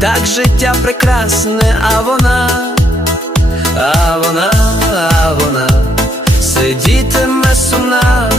так життя прекрасне, а вона, а вона, а вона сидітиме сумна,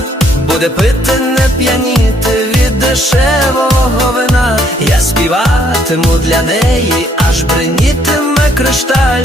буде пити, не п'яніти від дешевого вина. Я співатиму для неї, аж бринітиме кришталь.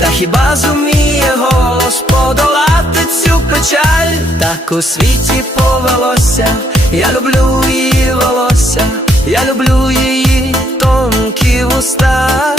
Та хіба зуміє голос подолати цю печаль? Так у світі повелося, я люблю її волосся, я люблю її тонкі вуста.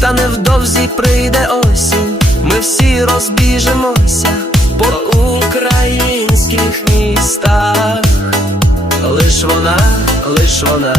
Та невдовзі прийде осінь, ми всі розбіжемося по українських містах. Лиш вона, лиш вона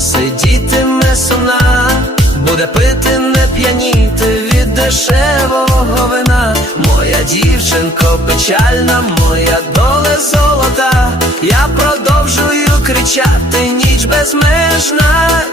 сидітиме сумна, буде пити, не п'яніти від дешевого вина. Моя дівчинко печальна, моя доле золота. Я продовжую кричати, ніч безмежна